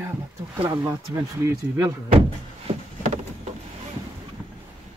يلا توكل على الله تبان في اليوتيوب. يلا.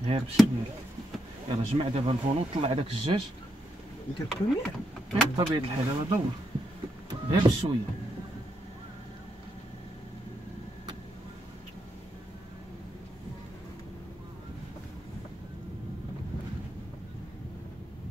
غير بشويه يلا جمع دابا الفولو طلع داك الجاج ندير بروميير غير بطبيعة الحال يلا دور. غير بشوية.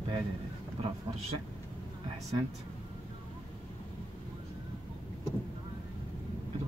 بعد عليك برافو رجع أحسنت.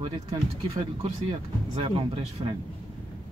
الوليد كانت كيف هاد الكرسي ياك؟ زير l'embrayage فراني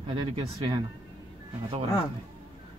هذا اللي جالس فيه أنا دور آه.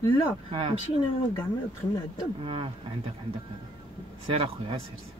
لا آه. مشينا كاع ما دخلنا عندهم آه عندك عندك هذا. سير أخويا سير سير.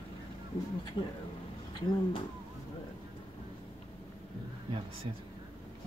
بقينا يلا سير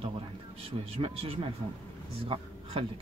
دور عندك. شوية جمع شو جمع ال volant زقا خليك.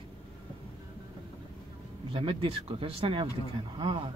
لا ما ديرش كوك أش نعاود لك أنا؟ ها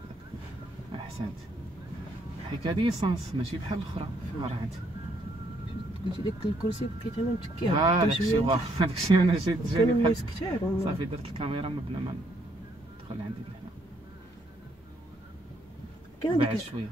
أحسنت. حيت هذه essence ماشي بحال الأخرى فين راه عندي. لك الكرسي بقيت أنا متكيه بقى داكشي هو داكشي أنا جيت جاني بحال صافي درت الكاميرا ما بلا ما دخل عندي لهنا. كاين بعد شوية.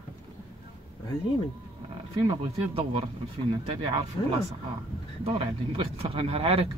على اليمين آه، فين ما بغيتي تدور فين انت اللي عارف آه. البلاصة. آه دور عندي بغيت تدور أنا عارف.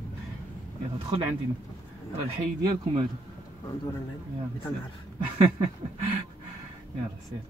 يلا دخل عندي. راه الحي ديالكم هذا ندور أنا. يلا بغيت. نعرف. يلا سير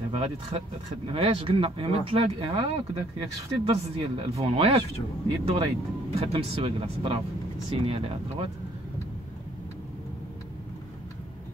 دابا غادي تخ... تخدم ياش قلنا يا ما آه. تلاقي هاك داك ياك شفتي الدرس ديال ال volant ياك شفتو. يد ورا يد تخدم السوا classe bravo. سينيالي à droite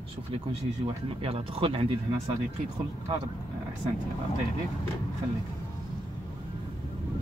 شوف لي كون شي يجي واحد يلا دخل عندي لهنا صديقي. دخل. قارب أحسنت. يلا عطيه عليك. خليك.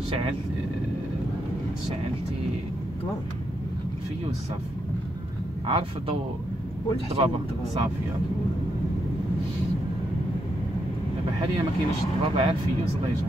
شعل آه، شعلتي ال veilleuses صافي عارف الضوء الضبابة. صافي يلا. حاليا ما كاينش الضبابة عارف veilleuses الله يجعل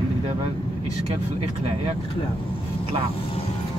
عندك دابا إشكال في الإقلاع ياك؟ خلاع طلع.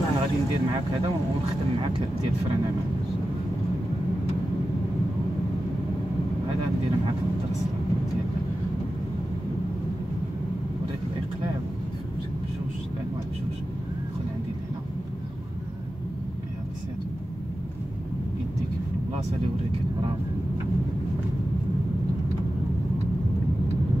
أنا غادي ندير معاك هذا ونخدم معاك ديال الفران أمان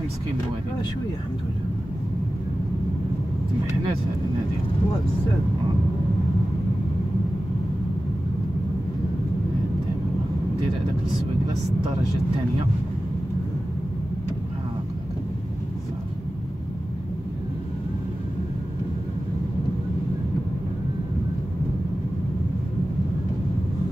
صحيح مسكين الوالد آه شوية الحمد لله. تمحنات هذه واه بزاف. آه. ندير هذاك السواق لا الدرجة الثانية.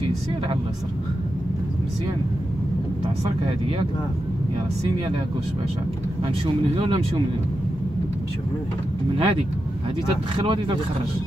فين ما مشي سير على اليسر مزيان. تعصرك هادي ياك. آه. يلا ال signal à gauche باشا. غنمشيو من هنا ولا نمشيو من هنا؟ شوف من هنا. من هادي. هادي آه. تدخل وهادي هادي تخرج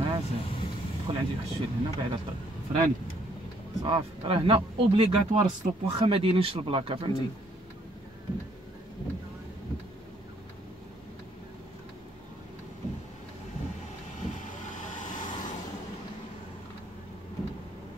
آه زين. دخل عندي واحد شوية هنا بعد فراني. صافي. راه هنا obligatoire stop واخا ما دايرينش البلاكة فهمتي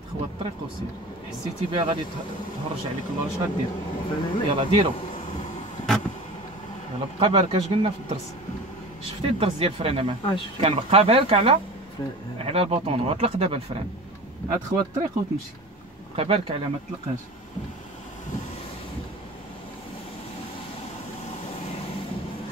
خوا الطريق وسير حسيتي بها غادي ته- تهرج عليك الله اش غدير؟ فانا يلا ديرو. يلا بقى بارك اش قلنا في الدرس؟ شفتي الدرس ديال الفران أمان آه شفت كان بقى بارك على على البوطون واطلق دابا الفران. خوا الطريق وتمشي. بقى بارك على ما تطلقهاش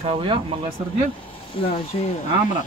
خاوية من اليسار ديال؟ لا جاي عامرة.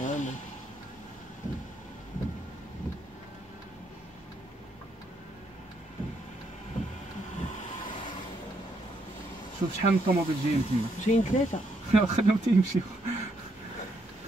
شحال من طوموبيل جايين تما جايين ثلاثة خليهم تيمشيو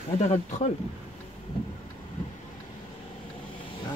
هذا غتدخل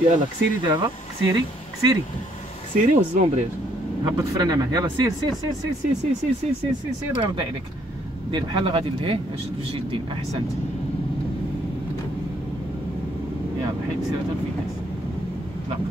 يلا كسيري دابا كسيري كسيري كسيري وهز l'embrayage هبط فرنا معاه يلا سير سير سير سير سير سير سير سير سير سير سير رضي عليك دير بحال غادي لهيه اش تمشي الدين احسنت يلا حيد سيرته ال vitesse اطلق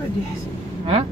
غادي يحسن ها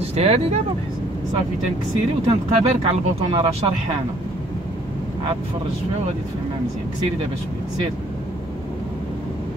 شتي هادي دابا صافي تنكسيري وتنبقى على البوطونه راه شرحانة. عاد تفرج فيها وغادي تفهمها مزيان. كسيري دابا شوية. سير.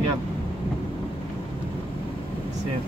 يلا. سير.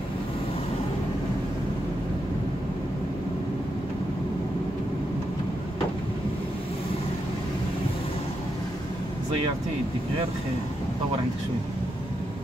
زيرتي يديك غير خير. دور عندك شوية.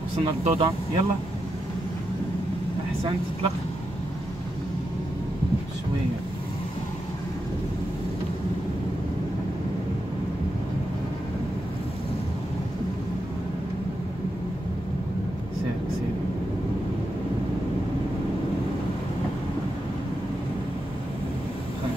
وصلنا للدودان يلا. أحسنت. اطلق شوية سير سير خلاص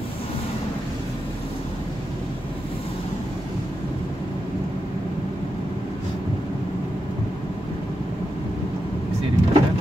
سيري مثلا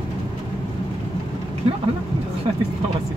لا لا لا خلاتي التواصل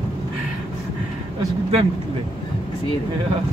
اش قدام قلت لي يا.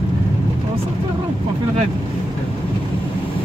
وصلت للرومبا فين غادي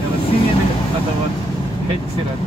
يلا سيني أنا الادوات حيد سير هذا.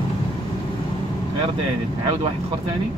غير داير عليك عاود واحد آخر ثاني.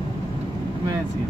مزيان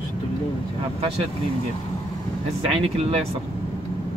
شدوا الليل ما بقاش هاد اللين ديالك هز عينيك لليسر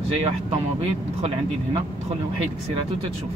جاي واحد الطوموبيل دخل عندي لهنا. دخل وحيد كسيراتو تتشوف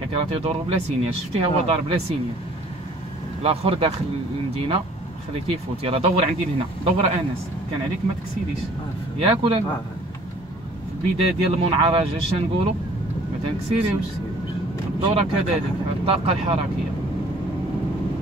حيت راه تيدوروا بلا signal شفتي هو آه. دار بلا signal الآخر داخل المدينة. خليتيه يفوت. يلا دور عندي لهنا. دور آنس. كان عليك ما تكسيريش. عارف ياك ولا لا عارف في البداية ديال المنعرجه اش نقولوا؟ ما تنكسيريوش. الدورة كذلك الطاقة الحركية.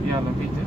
يلا vitesse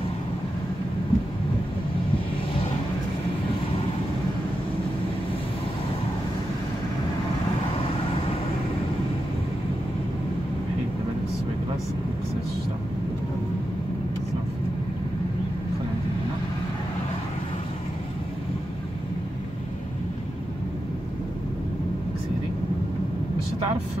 تعرف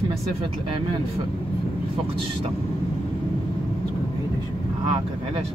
في مسافة الأمان في وقت الشتاء؟ تكون بعيدة شوية. هاكا علاش؟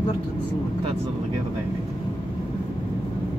تقدر تتزلق تتزلق يرضي عليك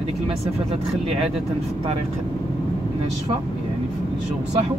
هذيك المسافة اللي تخلي عادة في الطريق ناشفة يعني في الجو صحو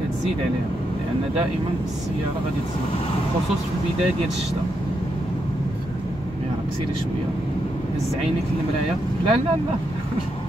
كتزيد عليها لأن دائما السيارة غادي تزلق خصوصا في البداية ديال الشتاء. يلا كسيري شوية. هز عينيك للمراية لا لا لا. آه.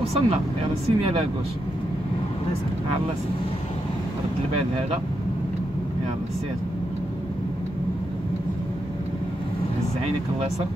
وصلنا؟ يلا سيني على gauche الله يسهل على الله يسلمك. رد البال هذا. يلا سير. هز عينك اليسار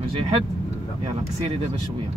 ما جاي حد؟ لا. يلا سيري دابا شوية.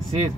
سير.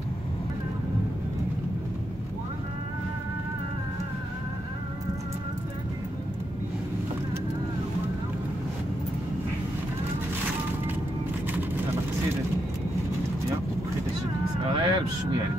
يا خذ الجد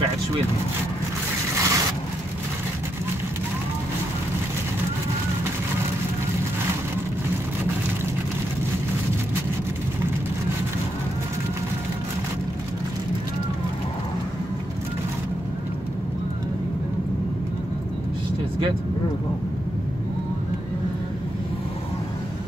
غير بشويه عليك لزقات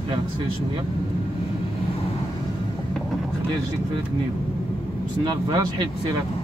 مم، فوق. شوية. تجيك في هذاك النيفو وصلنا للفراج حيد كسيراتها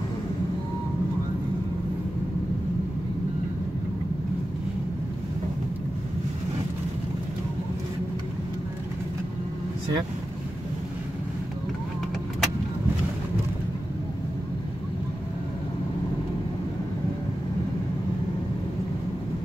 سير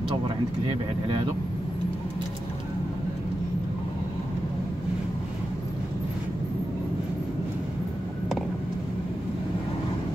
طور عندك الهي بعد على هادو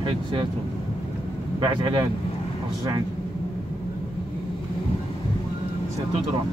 حيد سيرتو بعد على هادو رجع عندي. سيرتو دروا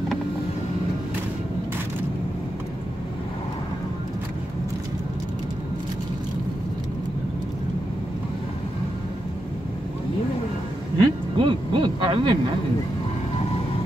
اليمين ولا هم؟ قول قول. علمنا علمنا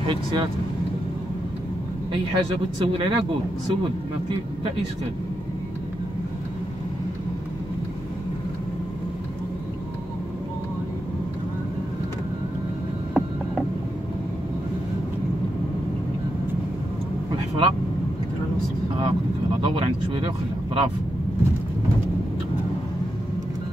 حيد أي حاجة بغيت تسول عليها قول. سول. ما في لا إشكال. الوسط آه قلت لك يلا دور عندك شوية وخليها. برافو.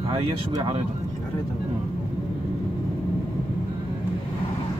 هي شوية عريضه عريضة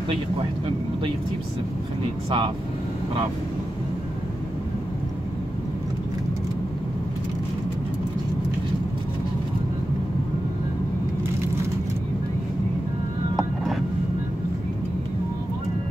ضيق واحد. ضيقتي بزاف خليه صافي برافو.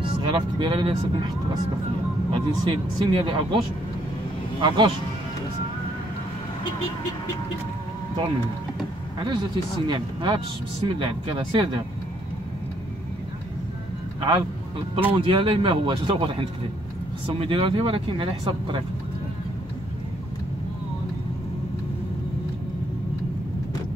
الصغيرة في الكبيرة اللي لازم نحط الأسبق فيها غادي نسير سينيالي أغوش أغوش دور منها علاش درتي السينيال ها بش- بسم الله عليك يلا سير دابا عاد البلون ديالها ما هوش دور عندك ليه خصهم يديروها ليه ولكن على حساب الطريق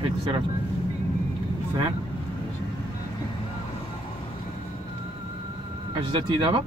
حيت سيراتو فاهم اش درتي دابا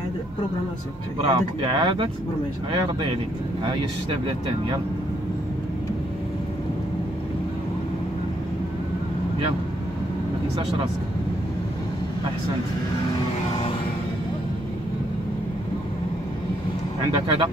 إعادة بروغراماسيون. برافو إعادة برمجة هيا رضي عليك ها هي الشتا بدا الثاني يلا. يلا. ما تنساش راسك. أحسنت. عندك هذا؟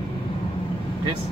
قيس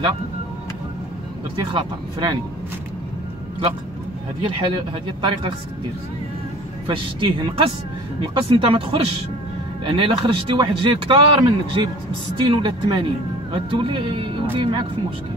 لا. درتي خطا فراني اطلق. هذه هي الحاله هذه الطريقة خصك دير فاش شتيه نقص. نقص أنت ما تخرجش. لأن إلا خرجتي واحد جاي كثار منك جايب ب 60 ولا 80 غتولي يولي معاك في مشكل.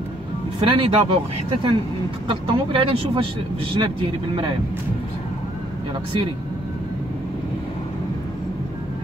الفراني d'abord حتى تنتقل الطوموبيل عاد نشوف اش بالجناب ديالي بالمراية. يلا كسيري.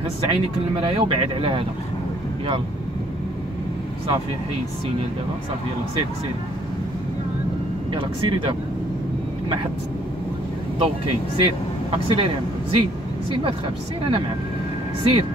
هز عينيك للمراية وبعد على هذا. يلا. صافي حيد ال signal دابا. صافي يلا. سير كسيري. يلا كسيري دابا. ما حد الضو كاين سير accélérer زيد. زيد ما تخافش. سير أنا معاك. سير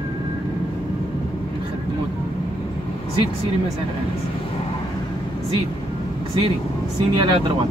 نخدمو زيد كسيري مازال أنس. زيد كسيري signal على droite.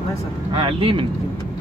الله يسر آه على اليمين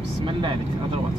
بسم الله عليك على droite.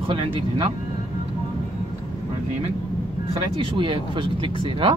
دخل عندك هنا على اليمين خلعتي شوية كيفاش قلت لك كسير ها؟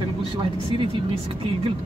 تنقول شي واحد كسيري تيبغي يسكت لي القلب.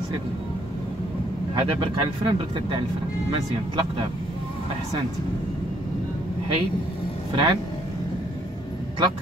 سير لي. هذا برك على ال frein برك تاع ال frein. مزيان طلق دابا أحسنت. حيد frein طلق.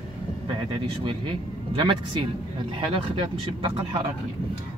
بعد عليه شوية لهي. لا ما تكسيري هاد الحالة خليها تمشي بالطاقة الحركيه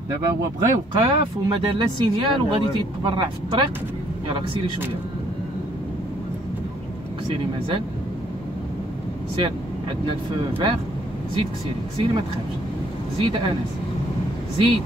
دابا هو بغى يوقف وما دار لا signal وغادي تيتبرع في الطريق. يلا كسيري شوية. كسيري مازال. سير عندنا الفو فيغ. زيد كسيري كسيري ما تخافش. زيد أنس. زيد.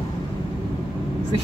زيد.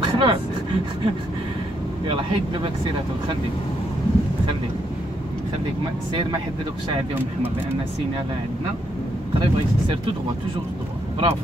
يلا حيد دابا accélérateur خليك خليك خليك ما سير ما حد دوك الشاعر ديالهم احمر لأن ال signal عندنا. قريب سير tout droit toujours tout droit bravo.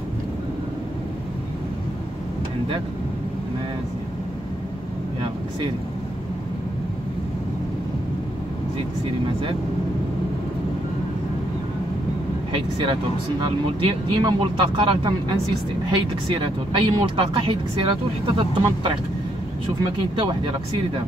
عندك؟ مزيان يلا كسيري زيد كسيري مازال. حيد accélérateur. وصلنا للمول. دي ديما ملتقى راه تنانسيستي حيد accélérateur. أي ملتقى حيد accélérateur حتى تضمن الطريق. شوف ما كاين حتى واحد يلا كسيري دابا.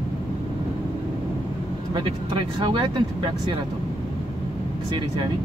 تبع ديك الطريق خاويه عاد تنتبع accélérateur. كسيري تاني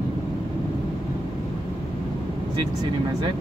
زيد كسيري مازال.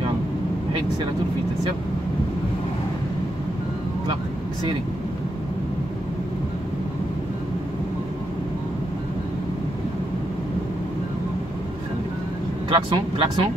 يلا. حيد accélérateur vitesse يلا اطلق كسيري. كلاكسون كلاكسون.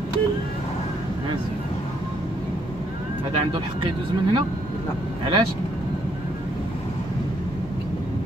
هذا عنده الحق يدوز من هنا؟ لا. علاش؟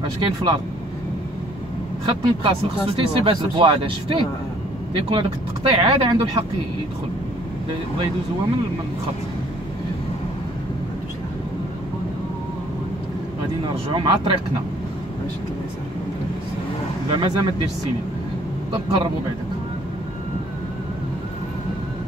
اش كاين في الأرض؟ خط متصل خصو تيسيب هاد البوا هذا شفتيه آه، يكون هذاك التقطيع عاد عنده الحق يدخل. بغا يدوز هو من الخط. غادي نرجعوا مع طريقنا. لا مازال ما ديرش السيني نقربوا بعدك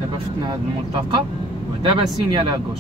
دابا فتنا هاد الملتقى ودابا signal لاكوش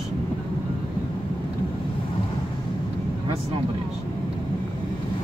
هز l'embrayage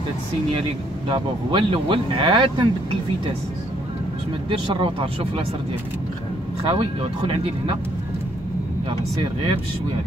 هاد السينيالي دابا هو الأول عاد تنبدل ال vitesse باش ما ديرش ال retard شوف اليسار ديالك. خاوي يلا عندي لهنا. يلا سير غير بشوية عليك.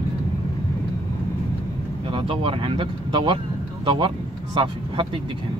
يلا دور عندك. دور دور. صافي حط يديك هنا.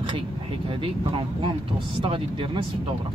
رخي حيك هادي. rond-point متوسطة غادي دير نصف الدوره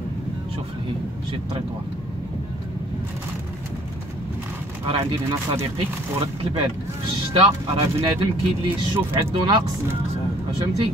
شوف هي شي طريطوار راه عندي هنا صديقي ورد البال. في الشتاء راه بنادم كاين اللي يشوف عنده ناقص. فهمتي؟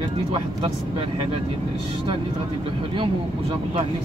قال ديت واحد الدرس البارح على ديال الشتاء اللي غادي نلوحو اليوم وجاب الله النيت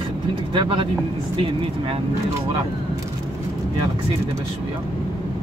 خدمتك دابا غادي نزليه النيت معاه نديرو وراه يلا كسيري دابا شوية.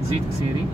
زيد كسيري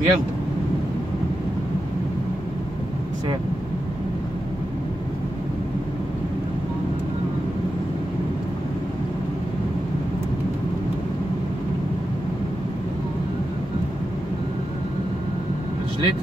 يلا. سير رجليك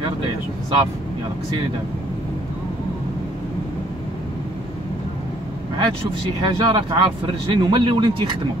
يرضي صافي يلا كسيري دابا. عاد شوف شي حاجة راك عارف الرجلين هما اللي ولين تيخدموا.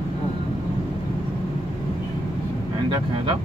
عندك هذا؟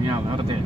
يلا رضي عليك.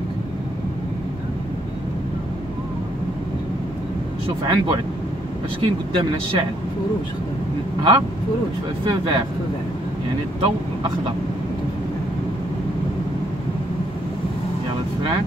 شوف عن بعد. اش كاين قدامنا؟ الشعل فروج خضر. ها؟ فروج. في فضاء يعني الضوء الأخضر. يلا الفران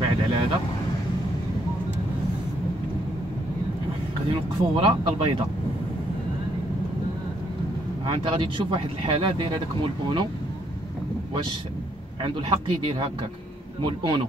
بعد على هذا غادي وراء البيضاء ها أنت غادي تشوف واحد الحالة داير هذاك مول Uno. واش عنده الحق يدير هكاك؟ مول Uno.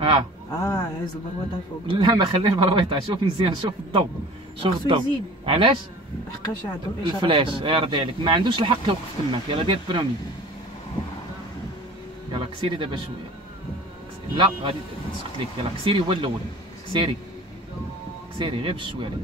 آه آه هز البروطه فوق. لا ما خليه البرويطه شوف مزيان شوف الضوء. شوف الضوء. يزيد. علاش؟ حقاش عندهم ال flèche. يرضي عليك ما عندوش الحق يوقف تماك. يلا دير première يلا كسيري دابا شوية. لا غادي تسكت ليك. يلا كسيري هو الأول. كسيري. كسيري غير بشوية. عليك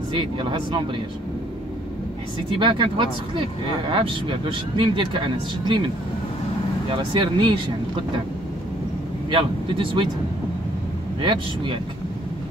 زيد يلا هز l'embrayage حسيتي بها كانت بغات. تسكت آه. ها بشويه قول شد لي من ديالك أنس شد لي من. يلا سير نيش يعني قدام. يلا tout de suite غير بشويه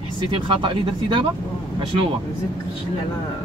حسيتي الخطا اللي درتي دابا. أشنو هو؟ زيد رجلي على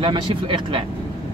لا ماشي في الاقلاع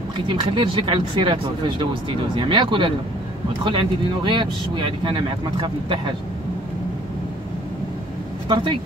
بقيتي مخلي رجلك على ال accélérateur فاش دوزتي دوزي. ياك ولا لا ودخل عندي لينو غير بشوية عليك أنا معاك ما تخاف من حتى حاجة. فطرتي؟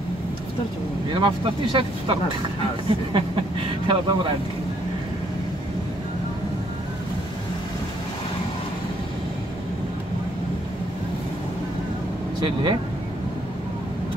فطرت الا ما فطرتيش راك تفطر. تحاس. يلا دور عندك. سير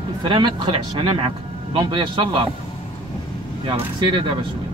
الفرا ما تخلعش أنا معاك. لومبرياج شلار يلا كسيري دابا شوية.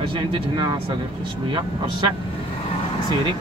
أجي عندي هنا صديقي شوية رشع كسيري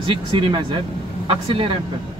زيد كسيري مازال. accélérez un peu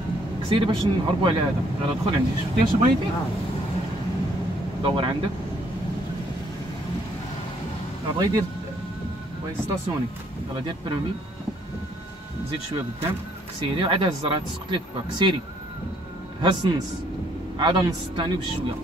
كسيري باش نهربوا على هذا. غير ادخل عندي. شفتي واش بغيتي آه. دور عندك. راه بغا يدير بغا ستاسيوني. يلا دير première زيد شوية قدام. كسيري. وعاد هز راه تسكت لك با. كسيري. هز النص عاد النص الثاني بشوية.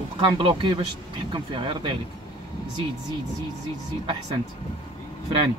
وبقى مبلوكي باش تحكم فيها. غير يرضي عليك. زيد زيد زيد زيد زيد. أحسنت. فراني.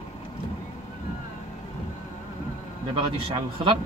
دابا غادي يشعل الخضر.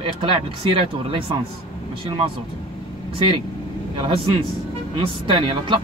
الاقلاع بال accélérateur l'essence ماشي المازوت كسيري. يلا هز النص النص الثاني. يلا طلق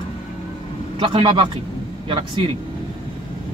طلق ما باقي. يلا كسيري.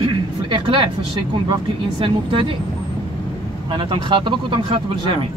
في الاقلاع فاش يكون باقي الانسان مبتدئ أنا تنخاطبك وتنخاطب الجميع.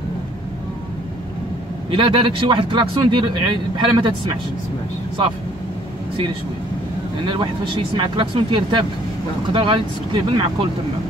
إلا دارك شي واحد كلاكسون دير بحال ما تسمعش ما نسمعش صافي. سيري شوية. لأن الواحد فاش يسمع كلاكسون تيرتبك تقدر غادي تسكت ليه بالمعقول تما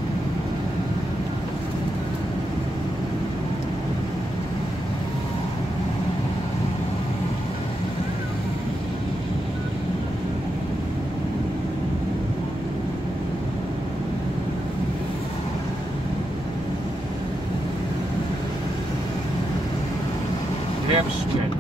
غير الشكل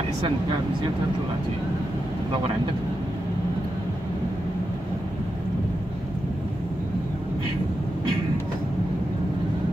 احسن كان مزيان طلعتي دور عندك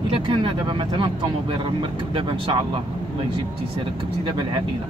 الا كان دابا مثلا الطوموبيل مركب دابا إن شاء الله. الله يجيب التيسير ركبتي دابا العائلة.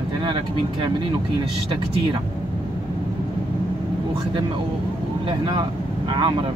مثلا راكبين كاملين وكاينة الشتا كثيره وخدم ولا هنا عامره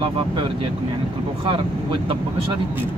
لافابور ديالكم يعني البخار هو يطبق. اش غادي دير؟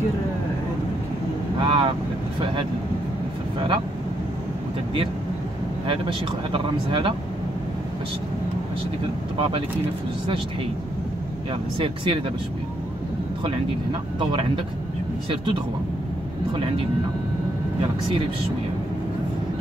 دير ها الف- هاد الفرفارة. وتدير. هذا باش يخ... هذا الرمز هذا. باش باش ديك الضبابه اللي كاينة في الزاج تحيد. يلا سير سير دابا شوية. دخل عندي لهنا. دور عندك. سير تو دغوا دخل عندي لهنا يلا كسيري بشوية.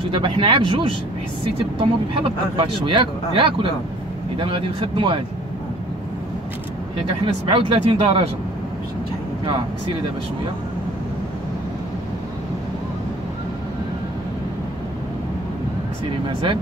شو دابا حنا عا بجوج. حسيتي بالطوموبيل بحال الضباط غادي شوية. ياك نخدمو. آه، ياك ولا لا؟ آه. إذا غادي نخدموا هادي. ياك حنا 37 درجة. آه كسيري دابا شوية. كسيري مازال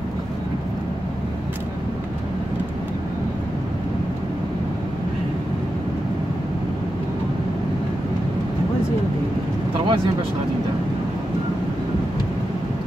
troisième دير troisième باش غادي ندير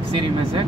كسيري مازال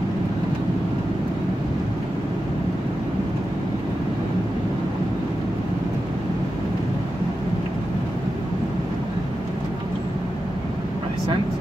احسنت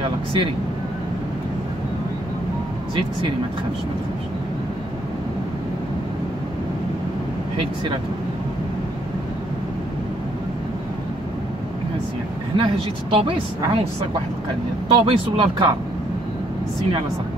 يلا كسيري. زيد كسيري ما تخافش ما تخافش. حيد accélérateur. مزيان. هنا جيت الطوبيس عا نوصيك واحد القضية. الطوبيس ولا الكار؟ السيني على صاحبي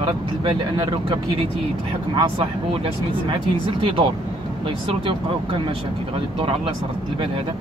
رد البال لأن الركاب كي تيضحك مع صاحبه ولا سميت سمعت ينزل تيدور. الله يسر وتيوقعوا هكا المشاكل غادي تدور على اليسار رد البال هذا.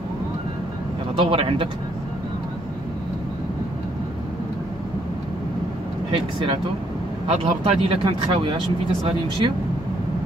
يلا دور عندك. حيد accélérateur هاد الهبطة دي إلا كانت خاوية من vitesse غادي نمشيو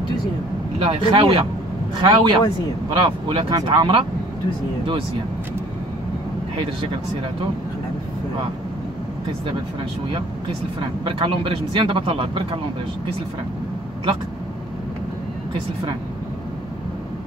deuxième. لا خاوية. خاوية. troisième برافو. ولا كانت عامرة؟ deuxième. deuxième. حيد رجلك ال accélérateur قيس دابا الفران شوية. قيس الفران برك على l'embrayage مزيان دابا طلع برك على l'embrayage قيس الفران طلق. قيس الفران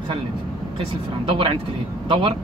خليك قيس الفران دور عندك الهيد دور.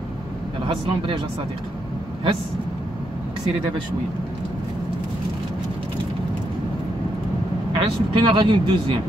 يلا هز ال embrayage صديقي. هز. accélérer دابا شوية. علاش بقينا غادي ن deuxième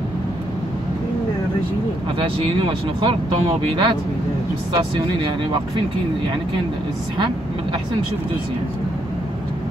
كاين الرجلين الراجلين واش اخر الطوموبيلات طوموبيلات. مستاسيونين يعني واقفين كاين يعني كاين الزحام. من الأحسن نشوف deuxième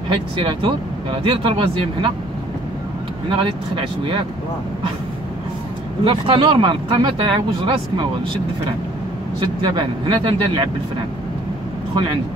حيد accélérateur يلا دير troisième هنا. هنا غادي تخلع شوية. ياك. لا بقى normal. بقى ما تعوج راسك ما والو. شد الفران. شد دابا هنا تنبدا نلعب بالفران. دخل عندي.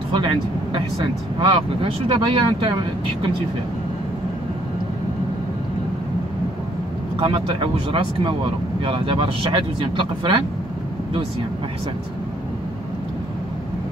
دخل عندي. أحسنت. ها هاك. شو دابا هي أنت تحكمتي فيها؟ بقى ما تعوج راسك ما والو يلا دابا رجع deuxième طلق الفران deuxième احسنت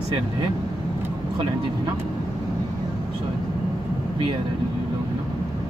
سير لهيه دخل عندي لهنا شو هاد بيار اللي هنا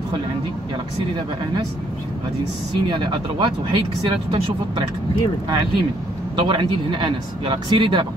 دخل عندي يلا accélérer دابا انس غادي ن signaler à droite وحيد accélérateur تنشوفو الطريق اليمين آه على اليمين دور عندي لهنا انس يلا accélérer دابا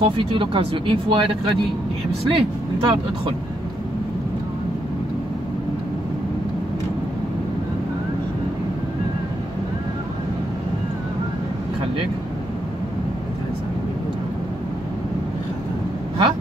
profiter l'occasion une fois هذاك غادي يحبس ليه انت ادخل خليك ها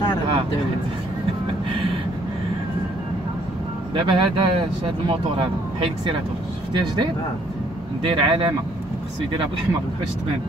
خطر آه. قدام دابا هذا هذا الموتور هذا؟ حيد كسيراتو شفتي اش داير آه ندير علامة. خصو يديرها بالاحمر باش تبان.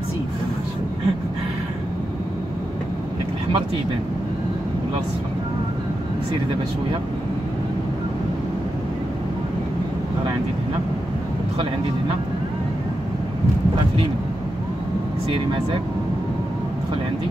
بزيد ياك الاحمر تيبان. ولا الصفر سير دابا شوية. راه عندي لهنا. دخل عندي لهنا. راه في اليمين سيري مازال. دخل عندي.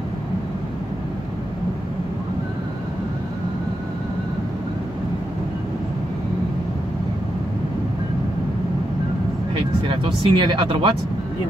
حيد accélérateur signaler à droite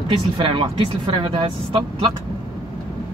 قيس الفران واه قيس الفران هذا السطل طلق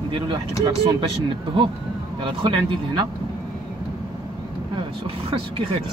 نديروا له واحد الكلاكسون باش ننبهوه يلا دخل عندي لهنا شوف شوف كي غادي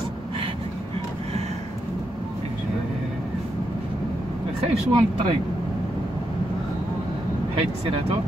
خايف شوية من الطريق حيد كسيراتور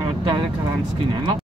عدى هذاك راه مسكين عنا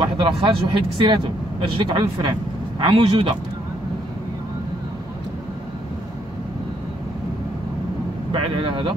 واحد راه خارج وحيد كسيراتو. رجليك على الفران. مع موجوده بعد على هذا.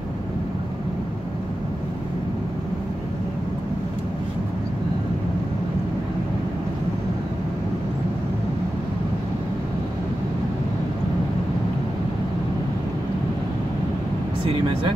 سيري مازال.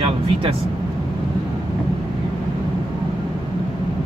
يلا vitesse.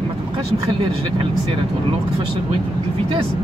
ما تبقاش مخلي رجلك على ال accélérateur الوقت فاش بغيت تبدل ال vitesse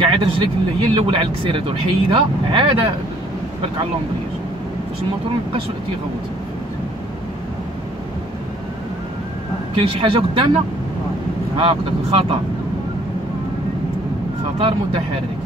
قاعد رجلك هي الاولى على ال accélérateur حيدها عاد برك على ال embrayage باش الموتور ما يبقاش تيغوت كاين شي حاجة قدامنا؟ هاكداك الخطر خطر متحرك.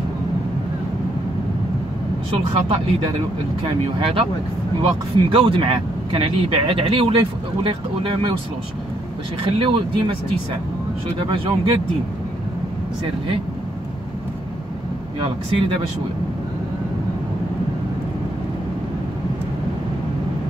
شو الخطأ اللي دار الكاميو هذا؟ واقف مقود معاه. كان عليه يبعد عليه ولا يف... ولا يق... ولا ما يوصلوش. باش يخليو ديما اتساع شو دابا جاهم قادين. سير لهيه يلا accélérer دابا شوية.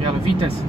يلا vitesse.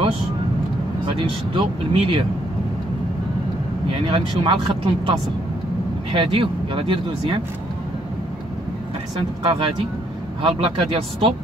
Gauche غادي نشدو ال milieu يعني غنمشيو مع الخط المتصل. نحاديوه يلا دير deuxième أحسن تبقى غادي. ها البلاكة ديال stop.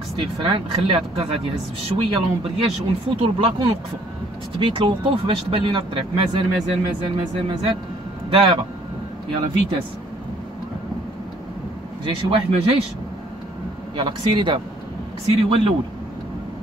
قيستي الفران خليها تبقى غادي. هز بشوية l'embrayage ونفوتوا البلاكة ونوقفوا تثبيت الوقوف باش تبان لينا الطريق. مازال مازال مازال مازال مازال. دابا. يلا vitesse. جاي شي واحد؟ ما جايش؟ يلا كسيري دابا. كسيري هو الأول.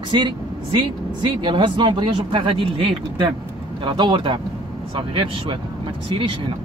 كسيري. زيد زيد يلا هز لومبرياج وبقى غادي للهيه لقدام يلا دور دابا. صافي غير بشويه ما تكسيريش هنا.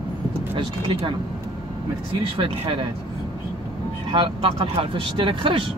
اش قلت لك أنا. ما تكسيريش في هذه الحالة هذه الحال الطاقه الحار فاش شتي لك خرج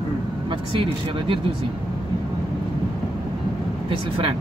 ما تكسيريش. يلا دير دوزين قيس الفران.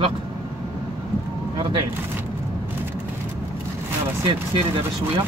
طلق. رضيع. يلا سير accélérer دابا شوية.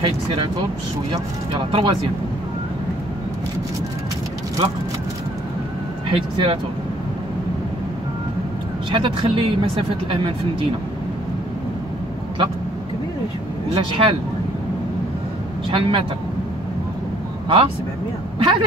حيد accélérateur بشوية. يلا troisième. طلق حيد accélérateur شحال تخلي مسافة الأمان في المدينة. طلق كبيرة شوية. لا شحال؟ شحال متر؟ ها؟ 700 هذا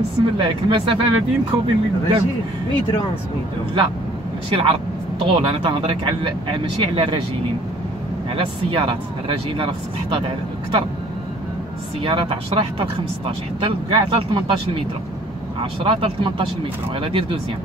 بسم الله المسافة ما بينك وبين اللي قدام متر ونص لا ماشي العرض الطول أنا تنهضر لك على ماشي على الرجيلين. على السيارات. الرجيله راه خصك تحتاط على أكثر. السيارات 10 حتى ل 15 حتى كاع حتى ل 18 متر 10 حتى ل 18 متر يلا دير deuxième.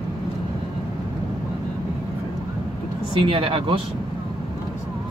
signaler à gauche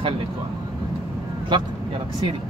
خليك. اطلق. يلا accélérer.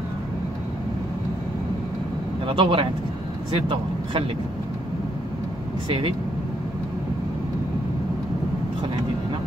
يلا دور عندك. زيد دور. خليك. سيري دخل عندي هنا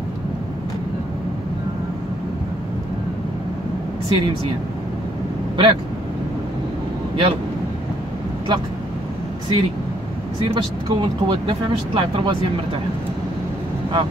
سيري مزيان. براك يلا. اطلق. سيري. سيري باش تكون قوة الدفع باش تطلع troisième مرتاح. هاك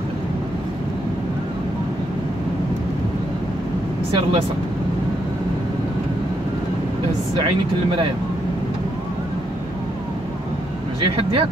سير اليسار هز عينيك للمراية جاي حد ياك؟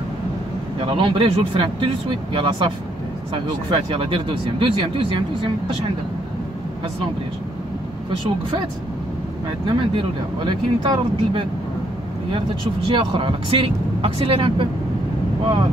يلا l'embrayage والفران tout de suite يلا صافي صافي وقفات يلا دير deuxième. deuxième deuxième deuxième. مابقاش عندها هز l'embrayage فاش وقفات عندنا ما نديرو لها. ولكن انت رد البال. هي راه تشوف الجهه أخرى. على accélérer accélérer un peu voilà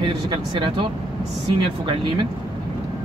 حيد رجلك على ال accélérateur ال signal فوق على اليمين.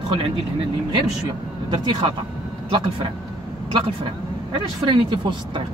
دخل عندي لهنا اليمين. غير بشوية. درتي خطأ. طلق الفران. طلق الفران. علاش freiner تي في وسط الطريق؟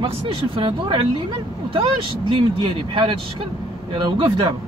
ما خصنيش الفران على اليمين وتا نشد اليمين ديالي بحال هذا الشكل. يلا وقف دابا.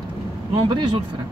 l'embrayage والفران.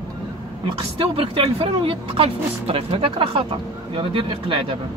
نقصتي وبركتي على الفران وهي تقال في وسط الطريق. هذاك راه خطر يلا دير الاقلاع دابا.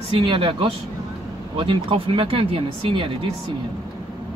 signal gauche. وغادي نبقاو في المكان ديالنا. signal دير ال signal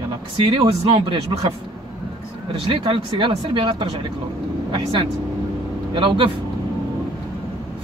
يلا accélérer وهز l'embrayage بالخف. رجليك على ال accélérateur يلا سير بها غترجع لك لور أحسنت. يلا وقف.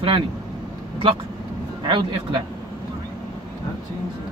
فراني اطلق. عاود الاقلاع.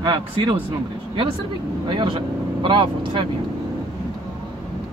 آه accélérer وهز l'embrayage يلا سير بيها رجع bravo très bien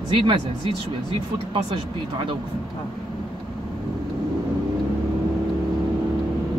زيد مازال. زيد شوية. زيد فوت ال passage piéton عاد وقف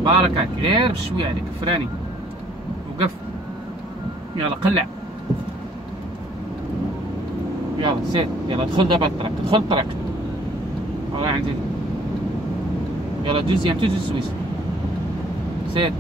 بارك عليك. غير بشوية عليك. فراني وقف. يلا قلع. يلا سير يلا دخل دابا الطريق دخل الطريق راه عندي. يلا deuxième tout de suite. سير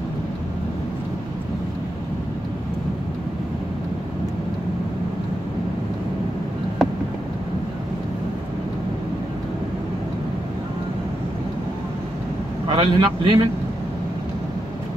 راه لهنا اليمين.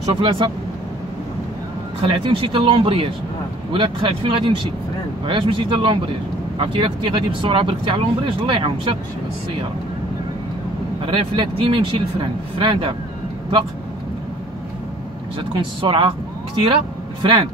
شوف اليسار. تخلعتي مشيت لل embrayage آه. ولا تخلعت فين غادي نمشي. وعلاش مشيت لل embrayage عرفتي إلا كنتي غادي بسرعة بركتي على ال embrayage الله يعاون مشات السيارة. ال réflexe ديما يمشي لل frein. ال frein دابا. طلق جا تكون السرعة كثيرة. ال frein.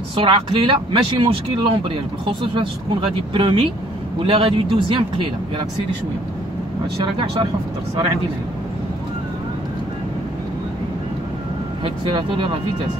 السرعة قليلة. ماشي مشكل ال embrayage بالخصوص باش تكون غادي ب première ولا غادي deuxième قليلة. يلا سيري شوية. هادشي راه كاع شارحو في الدرس. راه عندي لهنا هاد التيراتور راه فيتاس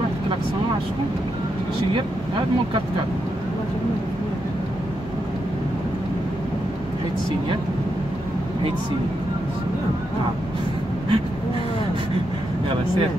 واحد كلاكسون عرفت شكون مول كارت كارت حيت السينيال حيت السينيال آه. يلا سير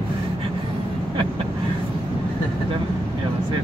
يلا سير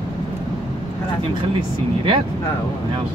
انت ياك آه. يلا.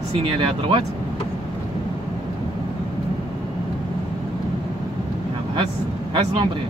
ال signal على droite يلا هز هز l'embrayage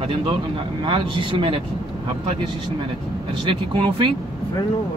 غادي ندور مع- الجيش الملكي. هبطة ديال الجيش الملكي. رجليك يكونوا فين؟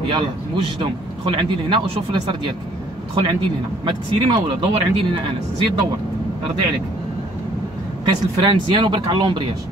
يلا وجدهم دخل عندي لهنا وشوف اليسار ديالك. دخل عندي لهنا. ما تكسيري ما ولا دور عندي لهنا أنس. زيد دور. رضي عليك. قيس ال frein مزيان وبرك على ال embrayage.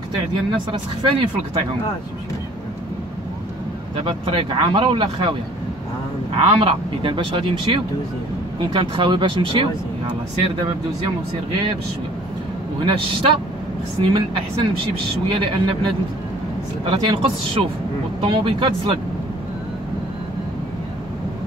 القطيع ديال الناس راه سخفانين في القطيع هما آه شوف شوف دابا الطريق عامرة ولا خاوية؟ عام عامرة. إذا باش غادي نمشيو؟ كون كانت خاوية باش نمشيو؟ مزيان. يلا سير دابا ب deuxième وسير غير بشوية. وهنا الشتا خصني من الأحسن نمشي بالشويه لأن بنادم راه تينقص الشوف. والطوموبيل كتزلق.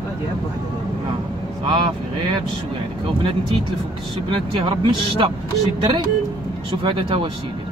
غادي عب واحد آه، صافي غير بشوية عليك هو بنادم تيتلف شي بنادم تيهرب من الشتا. شي الدري شوف هذا تا واش تيدير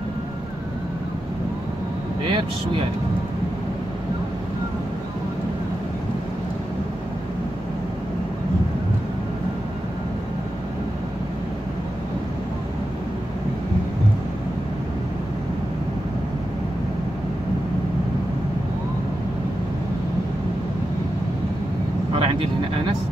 بشويه عليك. راه عندي أنس.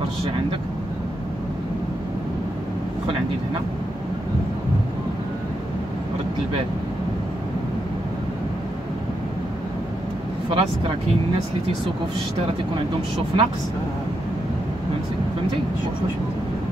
رجع عندك. دخل عندي رد البال. في راسك راه كاين الناس اللي تيسوقوا في الشتاء راه تيكون عندهم الشوف ناقص. آه. فهمتي؟ فهمتي؟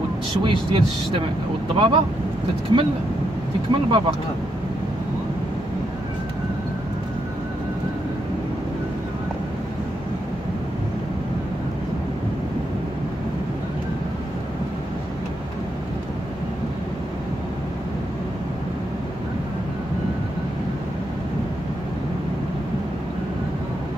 والتشويش ديال الشتاء والضبابة تتكمل تكمل البابا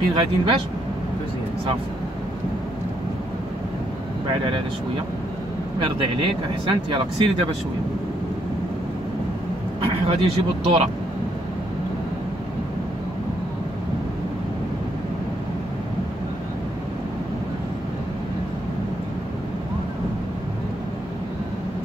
باقيين غاديين باش؟ صافي. بعد على هذا شوية. يرضي عليك أحسنت. يلا كسيري دابا شوية. غادي نجيبو الدورة.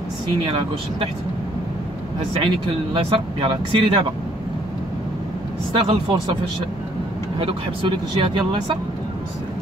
سيني على gauche لتحت. هز عينيك اليسار. يلا كسيري دابا. استغل الفرصة فاش هادوك حبسوا لك الجهه ديال اليسار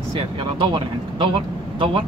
سير يلا دور عندك دور دور.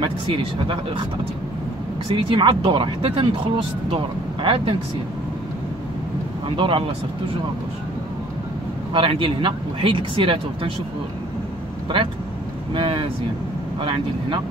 ما تكسيريش هذا خطأتي. كسيريتي مع الدورة حتى تندخل وسط الدورة. عاد تنكسير. غندور على اليسار toujours à gauche راه عندي لهنا وحيد l'accélérateur تنشوفوا الطريق. مزيان. راه عندي لهنا.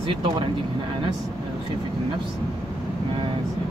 زيد دور عندي لهنا أنس. خفيف النفس. مزيان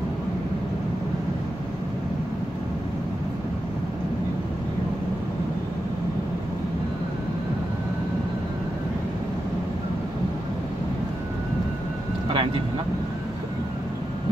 راه عندي هنا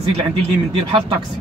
زيد عندي اللي ندير بحال الطاكسي.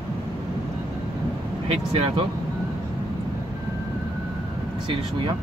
حيد كسيراتو كسيري شوية.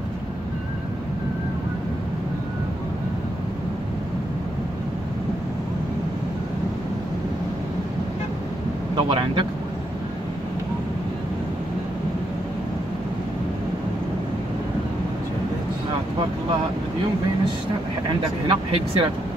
دور عندك. آه تبارك الله اليوم باين الشتاء عندك هنا حيد كسيراتو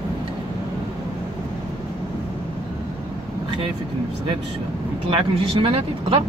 خايفك النفس غير بشويه نطلعك ما نجيش الملاتي؟ تقدر؟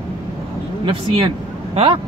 نفسيا. ها؟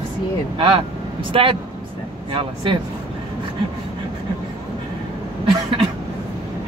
نفسيا. ها؟ مستعد؟ مستعد. يلا سير.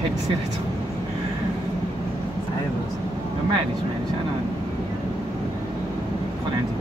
حيد كسيراتو صعيب. معليش معليش أنا دخل عندي.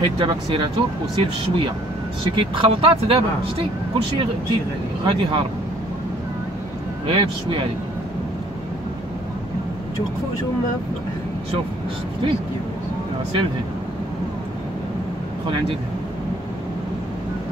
حيد دابا كسيراتو وسير بشويه شتي كيتخلطات دابا آه. شتي كلشي غادي- غادي هارب غير بشويه عليك توقفوا شو ما شوف شفتي؟ آه، سير لهنا دخل عندي لهنا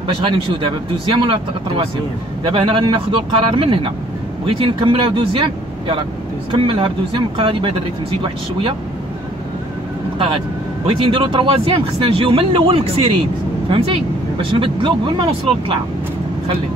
باش غادي نمشيو دابا بدوزيام ولا دوزيام. دابا هنا غادي ناخذوا القرار من هنا. بغيتي نكملها بدوزيام؟ يلا. دوزيام. كملها بدوزيام بقى غادي بهذا الريتم. زيد واحد شوية. بقى غادي. بغيتي نديرو طروازيام خصنا نجيو من الأول مكسرين. فهمتي؟ باش نبدلو قبل ما نوصلوا للطلعه خليك.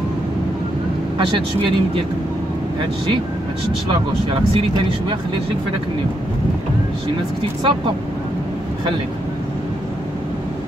بقاش هاد شوية اليمين ديالك. هاد الجي ما تشدش لاكوش يلا كسيري ثاني شوية خلي رجليك في هذاك النيفو شي ناس كتير تسابقوا خليك.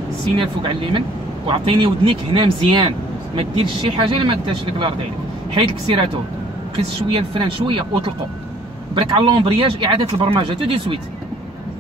السينال فوق على اليمين وعطيني ودنيك هنا مزيان. ما ديرش شي حاجة اللي ما دارش لك الأرض عليك حيد الكسيراتو قيس شوية الفران شوية وطلقوا برك على لومبرياج إعادة البرمجة. تو دي سويت.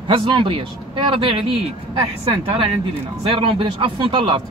هز لومبرياج. يرضي عليك. احسنت راه عندي لينا زير لومبرياج. افون طلعت.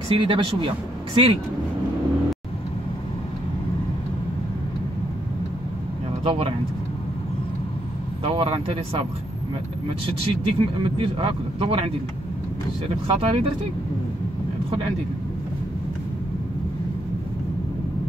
كسيري دابا شوية. كسيري. يلا دور عندك. دور أنت اللي سابق ما, تشدش يديك ما دير هاكا دور عندي شتي هذاك الخطا اللي درتي؟ دخل عندي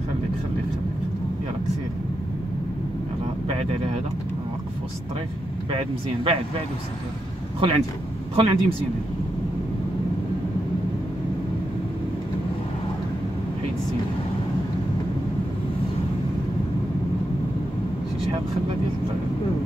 خليك خليك خليك. يلا كسيري. يلا بعد على هذا. وقف وسط الطريق. بعد مزيان بعد بعد يلا دخل عندي دخل عندي مزيان. حيد السين شي شحال خلا ديال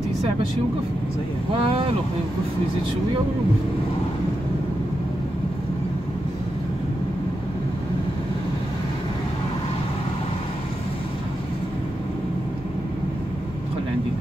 الاتساع باش يوقف؟ زين والو يوقف يزيد شوية ويوقف دخل عندي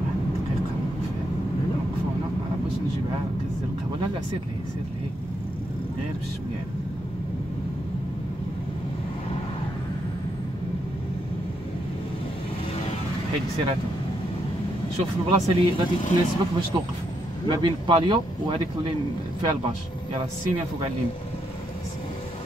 واحد دقيقة نوقفو هنا أنا باش نجيبها ديال القهوة. لا لا سير لهي سير لهي غير بشوية حيد سيراتو شوف البلاصة اللي غادي تناسبك باش توقف ما بين الباليو وهذيك اللي فيها ال bâche. يلا ال signal فوق على اليمين.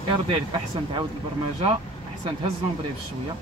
يرضي عليك أحسن تعاود البرمجة أحسن تهز l'embrayage شوية.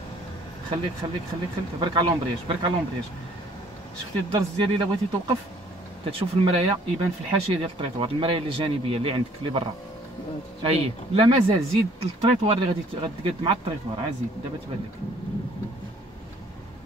خليك خليك خليك خليك. برك على l'embrayage برك على l'embrayage. شفتي الدرس ديالي إلا بغيتي توقف؟ تتشوف المرايه يبان في الحاشية ديال الطريطوار المرايه اللي جانبية اللي عندك اللي برا. أي. لا مازال زيد الطريطوار اللي غادي غادي تقاد مع الطريطوار عاد زيد دابا تبان لك.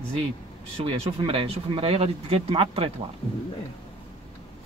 زيد شوية. شوف المرايه شوف المرايه غادي تقاد مع الطريطوار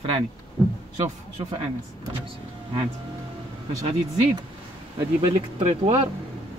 فراني. شوف. شوف أنس. هانت. فاش غادي تزيد غادي يبان لك الطريطوار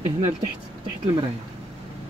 هنا لتحت تحت المرايه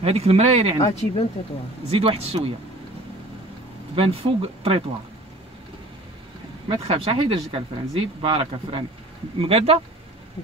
هذيك المرايه اللي آه عندك تيبان تطوار زيد واحد شوية. تبان فوق الطريطوار ما تخافش حيد رجلك على ال frein زيد بارك frein مقاده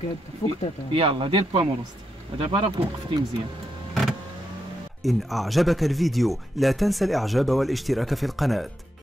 قاعد فوق تطوار يلا دير بوا مونوست دابا راك وقفتي مزيان. إن أعجبك الفيديو لا تنسى الإعجاب والاشتراك في القناة.